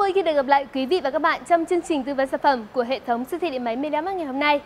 vui khi được gặp lại quý vị và các bạn trong chương trình tư vấn sản phẩm của hệ thống siêu thị điện máy MediaMarkt ngày hôm nay.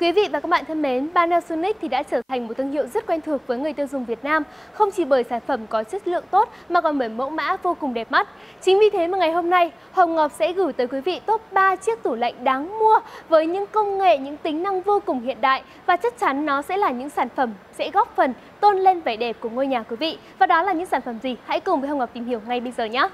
Quý vị và các bạn thân mến, Panasonic thì đã trở thành một thương hiệu rất quen thuộc với người tiêu dùng Việt Nam, không chỉ bởi sản phẩm có chất lượng tốt mà còn bởi mẫu mã vô cùng đẹp mắt. Chính vì thế mà ngày hôm nay, Hồng Ngọc sẽ gửi tới quý vị top 3 chiếc tủ lạnh đáng mua với những công nghệ, những tính năng vô cùng hiện đại và chắc chắn nó sẽ là những sản phẩm sẽ góp phần tôn lên vẻ đẹp của ngôi nhà quý vị. Và đó là những sản phẩm gì? Hãy cùng với Hồng Ngọc tìm hiểu ngay bây giờ nhé!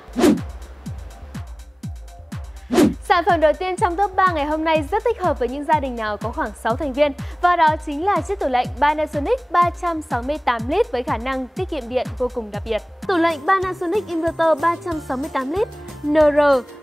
Sản phẩm đầu tiên trong top 3 ngày hôm nay rất thích hợp với những gia đình nào có khoảng 6 thành viên và đó chính là chiếc tủ lạnh Panasonic 368 lít với khả năng tiết kiệm điện vô cùng đặc biệt. Tủ lạnh Panasonic Inverter 368 lít NR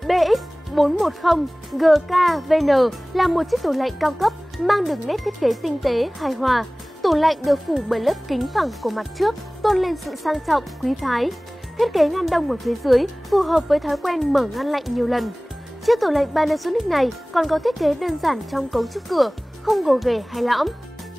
BX 410 GKVN là một chiếc tủ lạnh cao cấp mang được nét thiết kế tinh tế, hài hòa. Tủ lạnh được phủ bởi lớp kính phẳng của mặt trước, tôn lên sự sang trọng, quý phái. Thiết kế ngăn đông ở phía dưới phù hợp với thói quen mở ngăn lạnh nhiều lần. Chiếc tủ lạnh Panasonic này còn có thiết kế đơn giản trong cấu trúc cửa, không gồ ghề hay lõm.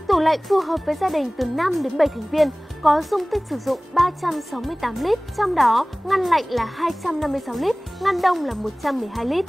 Tủ lạnh phù hợp với gia đình từ 5 đến 7 thành viên, có dung tích sử dụng 368 lít, trong đó ngăn lạnh là 256 lít, ngăn đông là 112 lít.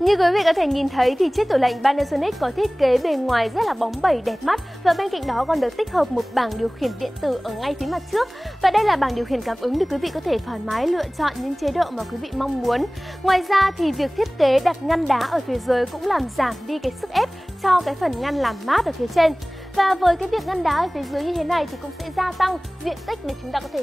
Như quý vị có thể nhìn thấy thì chiếc tủ lạnh Panasonic có thiết kế bề ngoài rất là bóng bẩy, đẹp mắt và bên cạnh đó còn được tích hợp một bảng điều khiển điện tử ở ngay phía mặt trước. Và đây là bảng điều khiển cảm ứng để quý vị có thể thoải mái lựa chọn những chế độ mà quý vị mong muốn. Ngoài ra thì việc thiết kế đặt ngăn đá ở phía dưới cũng làm giảm đi cái sức ép cho cái phần ngăn làm mát ở phía trên. Và với cái việc ngăn đá ở phía dưới như thế này thì cũng sẽ gia tăng diện tích để chúng ta có thể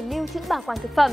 lưu trữ bảo quản thực phẩm.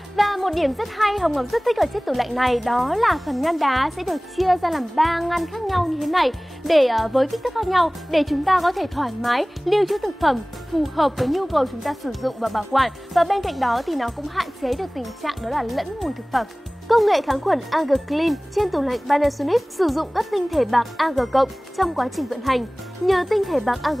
Và một điểm rất hay Hồng Ngọc rất thích ở chiếc tủ lạnh này đó là phần ngăn đá sẽ được chia ra làm 3 ngăn khác nhau như thế này để ờ, với kích thước khác nhau để chúng ta có thể thoải mái lưu trữ thực phẩm phù hợp với nhu cầu chúng ta sử dụng và bảo quản và bên cạnh đó thì nó cũng hạn chế được tình trạng đó là lẫn mùi thực phẩm. Công nghệ kháng khuẩn AG Clean trên tủ lạnh Panasonic sử dụng các tinh thể bạc AG cộng trong quá trình vận hành. Nhờ tinh thể bạc AG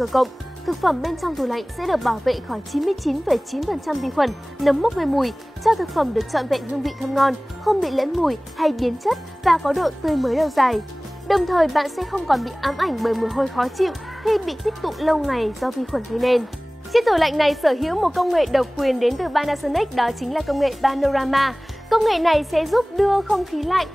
cộng, thực phẩm bên trong tủ lạnh sẽ được bảo vệ khỏi 99,9% vi khuẩn, nấm mốc gây mùi, cho thực phẩm được trọn vẹn hương vị thơm ngon, không bị lẫn mùi hay biến chất và có độ tươi mới lâu dài. Đồng thời bạn sẽ không còn bị ám ảnh bởi mùi hôi khó chịu khi bị tích tụ lâu ngày do vi khuẩn gây nên. Chiếc tủ lạnh này sở hữu một công nghệ độc quyền đến từ Panasonic đó chính là công nghệ Panorama. Công nghệ này sẽ giúp đưa không khí lạnh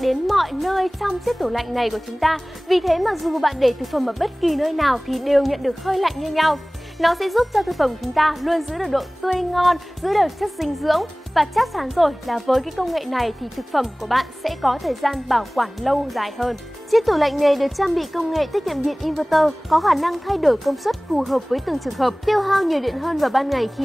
đến mọi nơi trong chiếc tủ lạnh này của chúng ta. Vì thế mà dù bạn để thực phẩm ở bất kỳ nơi nào thì đều nhận được hơi lạnh như nhau. Nó sẽ giúp cho thực phẩm của chúng ta luôn giữ được độ tươi ngon, giữ được chất dinh dưỡng và chắc chắn rồi là với cái công nghệ này thì thực phẩm của bạn sẽ có thời gian bảo quản lâu dài hơn. Chiếc tủ lạnh này được trang bị công nghệ tiết kiệm điện inverter, có khả năng thay đổi công suất phù hợp với từng trường hợp, tiêu hao nhiều điện hơn vào ban ngày khi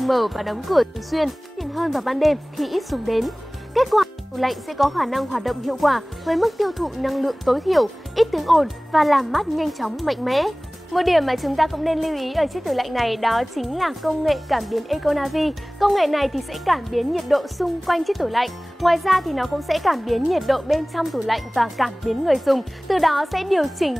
mở và đóng cửa thường xuyên, điện hơn vào ban đêm khi ít dùng đến. Kết quả, tủ lạnh sẽ có khả năng hoạt động hiệu quả với mức tiêu thụ năng lượng tối thiểu, ít tiếng ồn và làm mát nhanh chóng mạnh mẽ. Một điểm mà chúng ta cũng nên lưu ý ở chiếc tủ lạnh này đó chính là công nghệ cảm biến EcoNavi. Công nghệ này thì sẽ cảm biến nhiệt độ xung quanh chiếc tủ lạnh. Ngoài ra thì nó cũng sẽ cảm biến nhiệt độ bên trong tủ lạnh và cảm biến người dùng. Từ đó sẽ điều chỉnh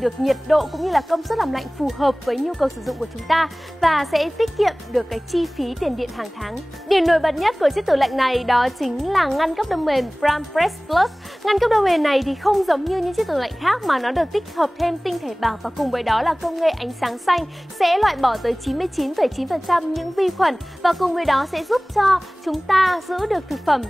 được nhiệt độ cũng như là công suất làm lạnh phù hợp với nhu cầu sử dụng của chúng ta và sẽ tiết kiệm được cái chi phí tiền điện hàng tháng. Điểm nổi bật nhất của chiếc tủ lạnh này đó chính là ngăn cấp đông mềm Bram Press Plus. Ngăn cấp đông mềm này thì không giống như những chiếc tủ lạnh khác mà nó được tích hợp thêm tinh thể bạc và cùng với đó là công nghệ ánh sáng xanh sẽ loại bỏ tới 99,9% những vi khuẩn và cùng với đó sẽ giúp cho chúng ta giữ được thực phẩm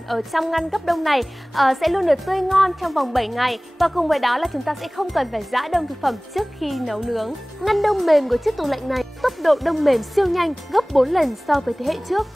ở trong ngăn cấp đông này uh, sẽ luôn được tươi ngon trong vòng 7 ngày và cùng với đó là chúng ta sẽ không cần phải giã đông thực phẩm trước khi nấu nướng. Ngăn đông mềm của chiếc tủ lạnh này tốc độ đông mềm siêu nhanh gấp 4 lần so với thế hệ trước.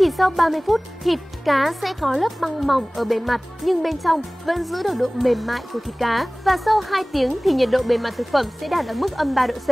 Chỉ sau 30 phút, thịt cá sẽ có lớp băng mỏng ở bề mặt nhưng bên trong vẫn giữ được độ mềm mại của thịt cá. Và sau 2 tiếng thì nhiệt độ bề mặt thực phẩm sẽ đạt ở mức âm 3 độ C.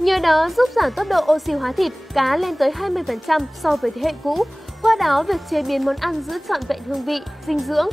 Nhờ đó giúp giảm tốc độ oxy hóa thịt cá lên tới 20% so với thế hệ cũ. Qua đó, việc chế biến món ăn giữ trọn vẹn hương vị, dinh dưỡng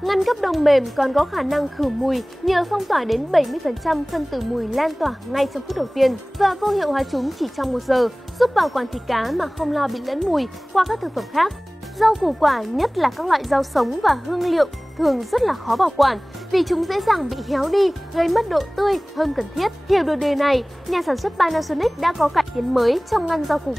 Ngăn cấp đông mềm còn có khả năng khử mùi nhờ phong tỏa đến 70% phân tử mùi lan tỏa ngay trong phút đầu tiên và vô hiệu hóa chúng chỉ trong một giờ, giúp bảo quản thịt cá mà không lo bị lẫn mùi qua các thực phẩm khác. Rau củ quả, nhất là các loại rau sống và hương liệu thường rất là khó bảo quản vì chúng dễ dàng bị héo đi, gây mất độ tươi hơn cần thiết. Hiểu được điều này, nhà sản xuất Panasonic đã có cải tiến mới trong ngăn rau củ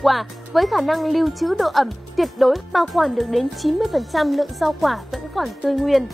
quả với khả năng lưu trữ độ ẩm tuyệt đối, bảo quản được đến 90% lượng rau quả vẫn còn tươi nguyên.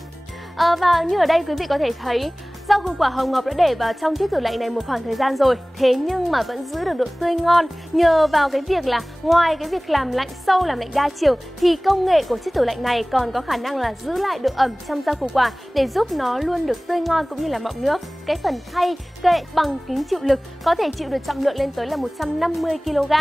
À, và như ở đây quý vị có thể thấy Rau củ quả Hồng Ngọc đã để vào trong chiếc tủ lạnh này một khoảng thời gian rồi, thế nhưng mà vẫn giữ được độ tươi ngon nhờ vào cái việc là ngoài cái việc làm lạnh sâu, làm lạnh đa chiều thì công nghệ của chiếc tủ lạnh này còn có khả năng là giữ lại độ ẩm trong rau củ quả để giúp nó luôn được tươi ngon cũng như là mọng nước. Cái phần khay kệ bằng kính chịu lực có thể chịu được trọng lượng lên tới là 150 kg.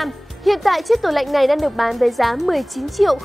Hiện tại chiếc tủ lạnh này đang được bán với giá 19 triệu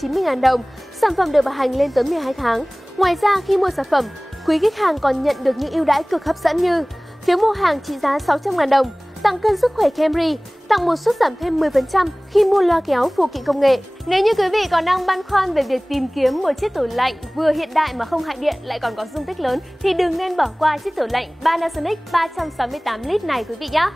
090 ngàn đồng. Sản phẩm được bảo hành lên tới 12 tháng. Ngoài ra khi mua sản phẩm, quý khách hàng còn nhận được những ưu đãi cực hấp dẫn như phiếu mua hàng trị giá 600 ngàn đồng, tặng cân sức khỏe Camry, tặng một suất giảm thêm 10% khi mua loa kéo phụ kiện công nghệ. Nếu như quý vị còn đang băn khoăn về việc tìm kiếm một chiếc tủ lạnh vừa hiện đại mà không hại điện lại còn có dung tích lớn thì đừng nên bỏ qua chiếc tủ lạnh Panasonic 368 lít này quý vị nhé.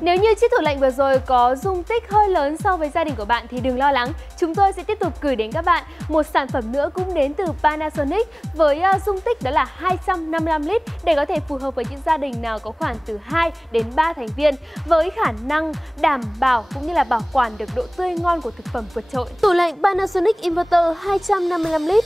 Nếu như chiếc tủ lạnh vừa rồi có dung tích hơi lớn so với gia đình của bạn thì đừng lo lắng. Chúng tôi sẽ tiếp tục gửi đến các bạn một sản phẩm nữa cũng đến từ Panasonic với ờ, dung tích đó là 255 lít để có thể phù hợp với những gia đình nào có khoảng từ 2 đến 3 thành viên với khả năng đảm bảo cũng như là bảo quản được độ tươi ngon của thực phẩm vượt trội. Tủ lạnh Panasonic Inverter 255 lít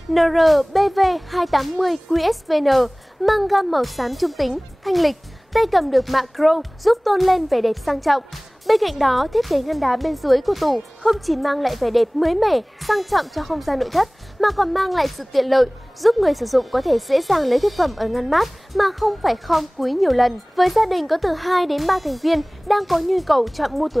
NRBV280 QSVN mang gam màu xám trung tính, thanh lịch Tay cầm được mạ chrome giúp tôn lên vẻ đẹp sang trọng. Bên cạnh đó, thiết kế ngăn đá bên dưới của tủ không chỉ mang lại vẻ đẹp mới mẻ, sang trọng cho không gian nội thất mà còn mang lại sự tiện lợi, giúp người sử dụng có thể dễ dàng lấy thực phẩm ở ngăn mát mà không phải khom cúi nhiều lần. Với gia đình có từ 2 đến 3 thành viên đang có nhu cầu chọn mua tủ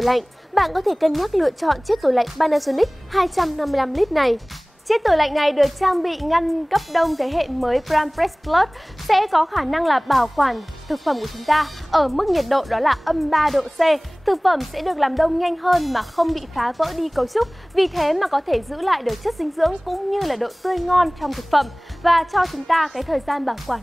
lạnh, bạn có thể cân nhắc lựa chọn chiếc tủ lạnh Panasonic 255 lít này. Chiếc tủ lạnh này được trang bị ngăn cấp đông thế hệ mới Prime Press Plus sẽ có khả năng là bảo quản thực phẩm của chúng ta ở mức nhiệt độ đó là âm 3 độ C. Thực phẩm sẽ được làm đông nhanh hơn mà không bị phá vỡ đi cấu trúc, vì thế mà có thể giữ lại được chất dinh dưỡng cũng như là độ tươi ngon trong thực phẩm và cho chúng ta cái thời gian bảo quản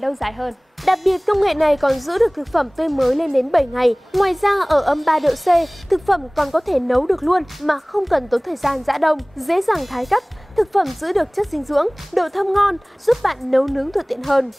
lâu dài hơn. Đặc biệt công nghệ này còn giữ được thực phẩm tươi mới lên đến 7 ngày. Ngoài ra ở âm 3 độ C, thực phẩm còn có thể nấu được luôn mà không cần tốn thời gian giã đông, dễ dàng thái cắt thực phẩm giữ được chất dinh dưỡng, độ thơm ngon, giúp bạn nấu nướng thuận tiện hơn.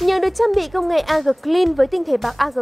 Nhờ được trang bị công nghệ AG Clean với tinh thể bạc AG+,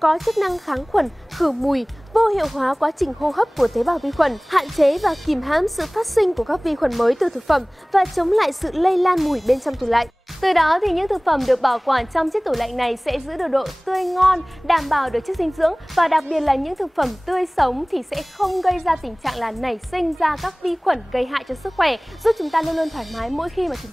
có chức năng kháng khuẩn, khử mùi, vô hiệu hóa quá trình hô hấp của tế bào vi khuẩn, hạn chế và kìm hãm sự phát sinh của các vi khuẩn mới từ thực phẩm và chống lại sự lây lan mùi bên trong tủ lạnh. Từ đó thì những thực phẩm được bảo quản trong chiếc tủ lạnh này sẽ giữ được độ tươi ngon, đảm bảo được chất dinh dưỡng và đặc biệt là những thực phẩm tươi sống thì sẽ không gây ra tình trạng là nảy sinh ra các vi khuẩn gây hại cho sức khỏe, giúp chúng ta luôn luôn thoải mái mỗi khi mà chúng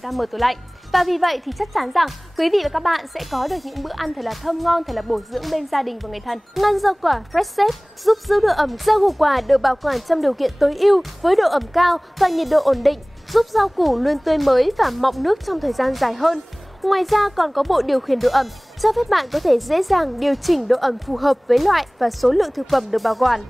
ta mở tủ lạnh. Và vì vậy thì chắc chắn rằng quý vị và các bạn sẽ có được những bữa ăn thật là thơm ngon, thật là bổ dưỡng bên gia đình và người thân. Ngăn rau quả Fresh Safe giúp giữ độ ẩm rau củ quả được bảo quản trong điều kiện tối ưu với độ ẩm cao và nhiệt độ ổn định giúp rau củ luôn tươi mới và mọng nước trong thời gian dài hơn. Ngoài ra còn có bộ điều khiển độ ẩm, cho phép bạn có thể dễ dàng điều chỉnh độ ẩm phù hợp với loại và số lượng thực phẩm được bảo quản.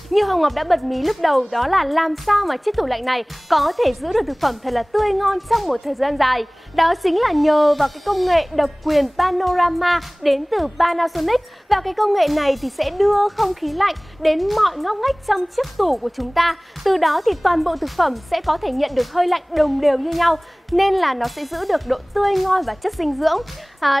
Như Hồng Ngọc đã bật mí lúc đầu đó là làm sao mà chiếc tủ lạnh này có thể giữ được thực phẩm thật là tươi ngon trong một thời gian dài. Đó chính là nhờ vào cái công nghệ độc quyền Panorama đến từ Panasonic và cái công nghệ này thì sẽ đưa không khí lạnh đến mọi ngóc ngách trong chiếc tủ của chúng ta. Từ đó thì toàn bộ thực phẩm sẽ có thể nhận được hơi lạnh đồng đều như nhau nên là nó sẽ giữ được độ tươi ngon và chất dinh dưỡng. À,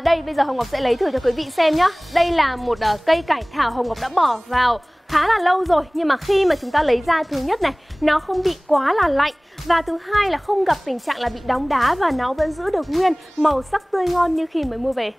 đây bây giờ Hồng Ngọc sẽ lấy thử cho quý vị xem nhé. Đây là một uh, cây cải thảo Hồng Ngọc đã bỏ vào khá là lâu rồi nhưng mà khi mà chúng ta lấy ra thứ nhất này nó không bị quá là lạnh và thứ hai là không gặp tình trạng là bị đóng đá và nó vẫn giữ được nguyên màu sắc tươi ngon như khi mới mua về.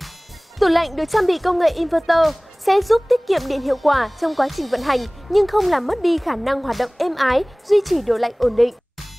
Tủ lạnh được trang bị công nghệ inverter sẽ giúp tiết kiệm điện hiệu quả trong quá trình vận hành nhưng không làm mất đi khả năng hoạt động êm ái, duy trì độ lạnh ổn định.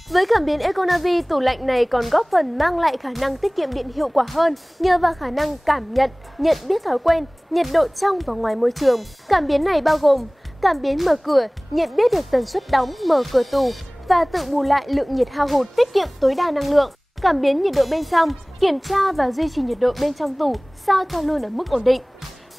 Với cảm biến Econavi, tủ lạnh này còn góp phần mang lại khả năng tiết kiệm điện hiệu quả hơn nhờ vào khả năng cảm nhận, nhận biết thói quen, nhiệt độ trong và ngoài môi trường. Cảm biến này bao gồm cảm biến mở cửa, nhận biết được tần suất đóng, mở cửa tủ và tự bù lại lượng nhiệt hao hụt, tiết kiệm tối đa năng lượng. Cảm biến nhiệt độ bên trong, kiểm tra và duy trì nhiệt độ bên trong tủ sao cho luôn ở mức ổn định.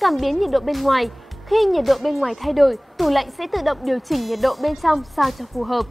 Cảm biến nhiệt độ bên ngoài, khi nhiệt độ bên ngoài thay đổi, tủ lạnh sẽ tự động điều chỉnh nhiệt độ bên trong sao cho phù hợp.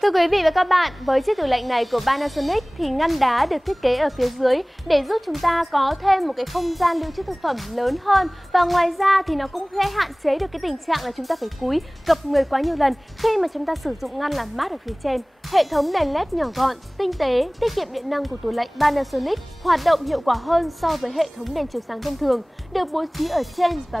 Thưa quý vị và các bạn, với chiếc tủ lạnh này của Panasonic thì ngăn đá được thiết kế ở phía dưới để giúp chúng ta có thêm một cái không gian lưu trữ thực phẩm lớn hơn và ngoài ra thì nó cũng sẽ hạn chế được cái tình trạng là chúng ta phải cúi gập người quá nhiều lần khi mà chúng ta sử dụng ngăn làm mát ở phía trên. Hệ thống đèn LED nhỏ gọn, tinh tế, tiết kiệm điện năng của tủ lạnh Panasonic hoạt động hiệu quả hơn so với hệ thống đèn chiếu sáng thông thường được bố trí ở trên và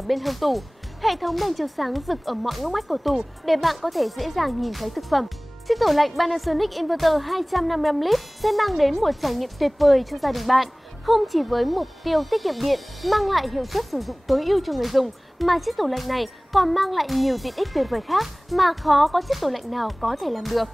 bên hông tủ. Hệ thống đèn chiếu sáng rực ở mọi ngóc ngách của tủ để bạn có thể dễ dàng nhìn thấy thực phẩm Chiếc tủ lạnh Panasonic Inverter 255 lít sẽ mang đến một trải nghiệm tuyệt vời cho gia đình bạn. Không chỉ với mục tiêu tiết kiệm điện, mang lại hiệu suất sử dụng tối ưu cho người dùng, mà chiếc tủ lạnh này còn mang lại nhiều tiện ích tuyệt vời khác mà khó có chiếc tủ lạnh nào có thể làm được.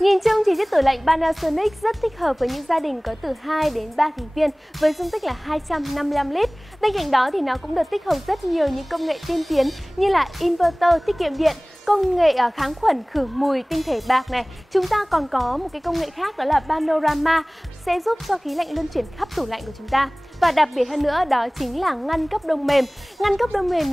Nhìn chung thì chiếc tủ lạnh Panasonic rất thích hợp với những gia đình có từ 2 đến 3 thành viên với dung tích là 255 lít. Bên cạnh đó thì nó cũng được tích hợp rất nhiều những công nghệ tiên tiến như là inverter tiết kiệm điện, công nghệ à, kháng khuẩn khử mùi tinh thể bạc này. Chúng ta còn có một cái công nghệ khác đó là panorama sẽ giúp cho khí lạnh luân chuyển khắp tủ lạnh của chúng ta. Và đặc biệt hơn nữa đó chính là ngăn cấp đông mềm. Ngăn cấp đông mềm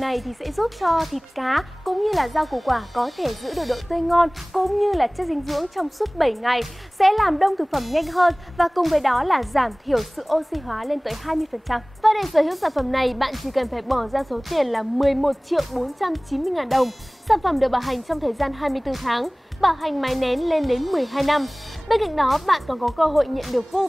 này thì sẽ giúp cho thịt cá cũng như là rau củ quả có thể giữ được độ tươi ngon cũng như là chất dinh dưỡng trong suốt 7 ngày, sẽ làm đông thực phẩm nhanh hơn và cùng với đó là giảm thiểu sự oxy hóa lên tới 20%. Và để sở hữu sản phẩm này, bạn chỉ cần phải bỏ ra số tiền là 11 triệu 490 ngàn đồng. Sản phẩm được bảo hành trong thời gian 24 tháng, bảo hành máy nén lên đến 12 năm. Bên cạnh đó, bạn còn có cơ hội nhận được vô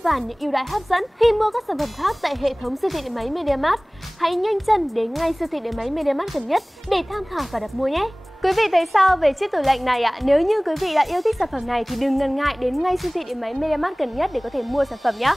vàn những ưu đãi hấp dẫn khi mua các sản phẩm khác tại hệ thống siêu thị điện máy Mediamart. Hãy nhanh chân đến ngay siêu thị điện máy Mediamart gần nhất để tham khảo và đặt mua nhé. Quý vị thấy sao về chiếc tủ lạnh này ạ? Nếu như quý vị đã yêu thích sản phẩm này thì đừng ngần ngại đến ngay siêu thị điện máy Mediamart gần nhất để có thể mua sản phẩm nhé.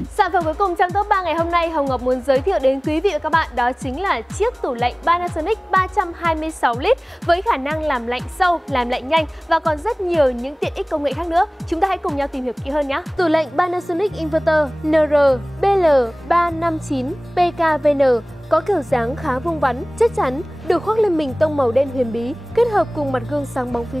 Sản phẩm cuối cùng trong top 3 ngày hôm nay Hồng Ngọc muốn giới thiệu đến quý vị và các bạn đó chính là chiếc tủ lạnh Panasonic 326 lít với khả năng làm lạnh sâu, làm lạnh nhanh và còn rất nhiều những tiện ích công nghệ khác nữa. Chúng ta hãy cùng nhau tìm hiểu kỹ hơn nhé. Tủ lạnh Panasonic Inverter NR BL359 PKVN có kiểu dáng khá vuông vắn, chắc chắn, được khoác lên mình tông màu đen huyền bí, kết hợp cùng mặt gương sáng bóng phía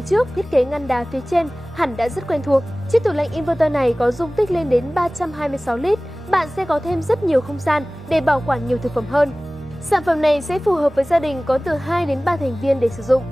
trước, thiết kế ngăn đá phía trên hẳn đã rất quen thuộc. Chiếc tủ lạnh inverter này có dung tích lên đến 326 lít, bạn sẽ có thêm rất nhiều không gian để bảo quản nhiều thực phẩm hơn. Sản phẩm này sẽ phù hợp với gia đình có từ 2 đến 3 thành viên để sử dụng.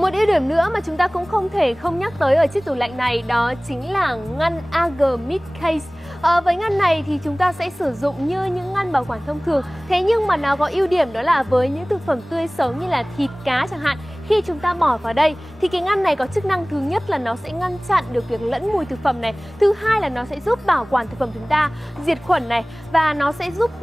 Một ưu điểm nữa mà chúng ta cũng không thể không nhắc tới ở chiếc tủ lạnh này đó chính là ngăn AG Mid Case. À, với ngăn này thì chúng ta sẽ sử dụng như những ngăn bảo quản thông thường. Thế nhưng mà nó có ưu điểm đó là với những thực phẩm tươi sống như là thịt cá chẳng hạn khi chúng ta bỏ vào đây thì cái ngăn này có chức năng thứ nhất là nó sẽ ngăn chặn được việc lẫn mùi thực phẩm này. Thứ hai là nó sẽ giúp bảo quản thực phẩm chúng ta diệt khuẩn này và nó sẽ giúp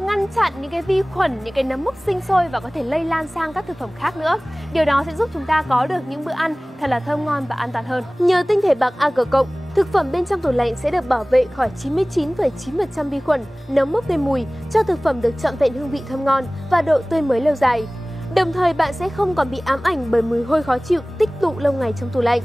ngăn chặn những cái vi khuẩn những cái nấm mốc sinh sôi và có thể lây lan sang các thực phẩm khác nữa. Điều đó sẽ giúp chúng ta có được những bữa ăn thật là thơm ngon và an toàn hơn. Nhờ tinh thể bạc AG cộng Thực phẩm bên trong tủ lạnh sẽ được bảo vệ khỏi 99,9% vi khuẩn, nấm mốc gây mùi, cho thực phẩm được trọn vẹn hương vị thơm ngon và độ tươi mới lâu dài. Đồng thời bạn sẽ không còn bị ám ảnh bởi mùi hôi khó chịu tích tụ lâu ngày trong tủ lạnh.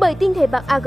Bởi tinh thể bạc AG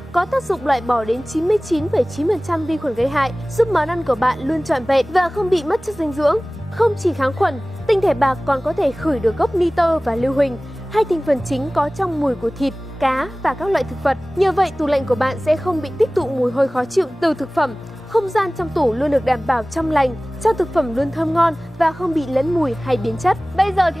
có tác dụng loại bỏ đến 99,9% vi khuẩn gây hại, giúp món ăn của bạn luôn trọn vẹn và không bị mất chất dinh dưỡng. Không chỉ kháng khuẩn, tinh thể bạc còn có thể khử được gốc nitơ và lưu huỳnh, hai thành phần chính có trong mùi của thịt, cá và các loại thực vật. Nhờ vậy, tủ lạnh của bạn sẽ không bị tích tụ mùi hôi khó chịu từ thực phẩm. Không gian trong tủ luôn được đảm bảo trong lành, cho thực phẩm luôn thơm ngon và không bị lẫn mùi hay biến chất. Bây giờ thì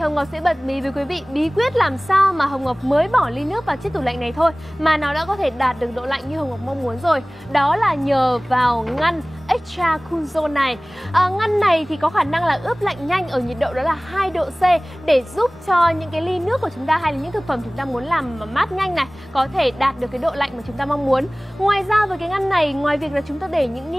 Hồng Ngọc sẽ bật mí với quý vị bí quyết làm sao mà Hồng Ngọc mới bỏ ly nước vào chiếc tủ lạnh này thôi mà nó đã có thể đạt được độ lạnh như Hồng Ngọc mong muốn rồi. Đó là nhờ vào ngăn Extra Cool Zone này. À, ngăn này thì có khả năng là ướp lạnh nhanh ở nhiệt độ đó là 2 độ C để giúp cho những cái ly nước của chúng ta hay là những thực phẩm chúng ta muốn làm mà mát nhanh này có thể đạt được cái độ lạnh mà chúng ta mong muốn. Ngoài ra với cái ngăn này, ngoài việc là chúng ta để những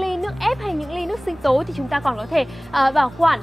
ly nước ép hay những ly nước sinh tố thì chúng ta còn có thể uh, bảo quản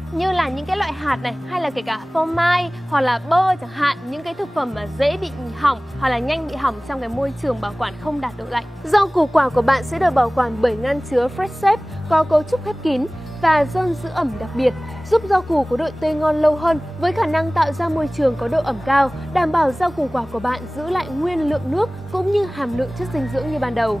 như là những cái loại hạt này hay là kể cả phô mai hoặc là bơ chẳng hạn những cái thực phẩm mà dễ bị hỏng hoặc là nhanh bị hỏng trong cái môi trường bảo quản không đạt độ lạnh. Rau củ quả của bạn sẽ được bảo quản bởi ngăn chứa Fresh Safe có cấu trúc khép kín và dơn giữ ẩm đặc biệt, giúp rau củ có độ tươi ngon lâu hơn với khả năng tạo ra môi trường có độ ẩm cao, đảm bảo rau củ quả của bạn giữ lại nguyên lượng nước cũng như hàm lượng chất dinh dưỡng như ban đầu.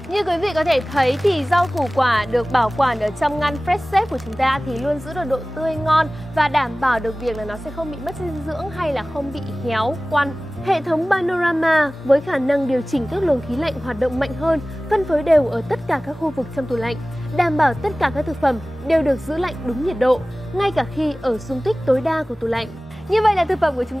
Như quý vị có thể thấy thì rau củ quả được bảo quản ở trong ngăn fresh safe của chúng ta thì luôn giữ được độ tươi ngon và đảm bảo được việc là nó sẽ không bị mất dinh dưỡng hay là không bị héo, quăn. Hệ thống Panorama với khả năng điều chỉnh các luồng khí lạnh hoạt động mạnh hơn, phân phối đều ở tất cả các khu vực trong tủ lạnh, đảm bảo tất cả các thực phẩm đều được giữ lạnh đúng nhiệt độ, ngay cả khi ở dung tích tối đa của tủ lạnh. Như vậy là thực phẩm của chúng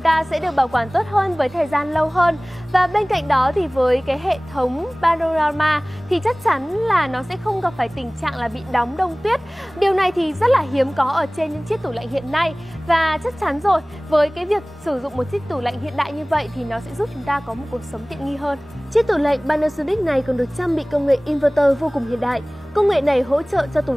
ta sẽ được bảo quản tốt hơn với thời gian lâu hơn và bên cạnh đó thì với cái hệ thống panorama thì chắc chắn là nó sẽ không gặp phải tình trạng là bị đóng đông tuyết. Điều này thì rất là hiếm có ở trên những chiếc tủ lạnh hiện nay và chắc chắn rồi với cái việc sử dụng một chiếc tủ lạnh hiện đại như vậy thì nó sẽ giúp chúng ta có một cuộc sống tiện nghi hơn. Chiếc tủ lạnh Panasonic này còn được trang bị công nghệ inverter vô cùng hiện đại. Công nghệ này hỗ trợ cho tủ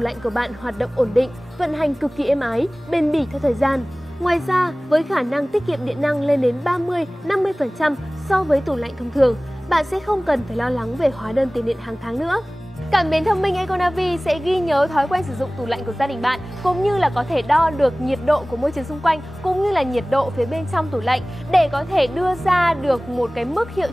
lạnh của bạn hoạt động ổn định, vận hành cực kỳ êm ái, bền bỉ theo thời gian Ngoài ra, với khả năng tiết kiệm điện năng lên đến 30-50% so với tủ lạnh thông thường, bạn sẽ không cần phải lo lắng về hóa đơn tiền điện hàng tháng nữa. Cảm biến thông minh Econavi sẽ ghi nhớ thói quen sử dụng tủ lạnh của gia đình bạn cũng như là có thể đo được nhiệt độ của môi trường xung quanh cũng như là nhiệt độ phía bên trong tủ lạnh để có thể đưa ra được một cái mức hiệu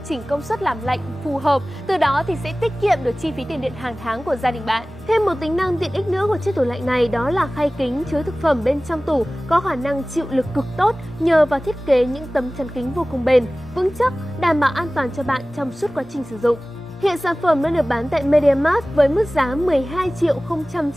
chỉnh công suất làm lạnh phù hợp. Từ đó thì sẽ tiết kiệm được chi phí tiền điện hàng tháng của gia đình bạn. Thêm một tính năng tiện ích nữa của chiếc tủ lạnh này đó là khay kính chứa thực phẩm bên trong tủ có khả năng chịu lực cực tốt nhờ vào thiết kế những tấm chắn kính vô cùng bền, vững chắc, đảm bảo an toàn cho bạn trong suốt quá trình sử dụng. Hiện sản phẩm đang được bán tại MediaMart với mức giá 12 triệu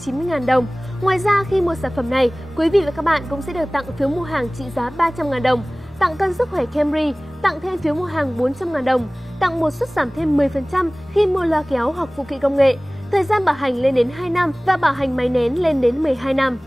090 ngàn đồng. Ngoài ra khi mua sản phẩm này, quý vị và các bạn cũng sẽ được tặng phiếu mua hàng trị giá 300 ngàn đồng, tặng cân sức khỏe Camry, tặng thêm phiếu mua hàng 400 ngàn đồng, tặng một suất giảm thêm 10% khi mua loa kéo hoặc phụ kiện công nghệ. Thời gian bảo hành lên đến 2 năm và bảo hành máy nén lên đến 12 năm.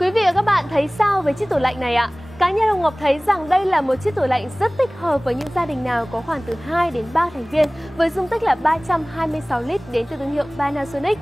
Quý vị và các bạn thấy sao về chiếc tủ lạnh này ạ? Cá nhân Hồng Ngọc thấy rằng đây là một chiếc tủ lạnh rất thích hợp với những gia đình nào có khoảng từ 2 đến 3 thành viên, với dung tích là 326 lít đến từ thương hiệu Panasonic.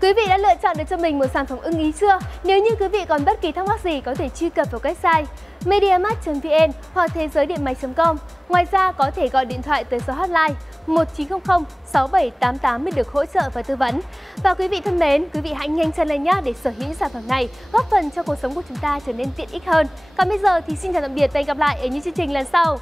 Quý vị đã lựa chọn được cho mình một sản phẩm ưng ý chưa? Nếu như quý vị còn bất kỳ thắc mắc gì có thể truy cập vào website mediamarkt.vn hoặc thế giới điện máy.com. Ngoài ra có thể gọi điện thoại tới số hotline 1900 6788 để được hỗ trợ và tư vấn. Và quý vị thân mến, quý vị hãy nhanh chân lên nhé để sở hữu những sản phẩm này, góp phần cho cuộc sống của chúng ta trở nên tiện ích hơn. Còn bây giờ thì xin chào tạm biệt và hẹn gặp lại ở những chương trình lần sau.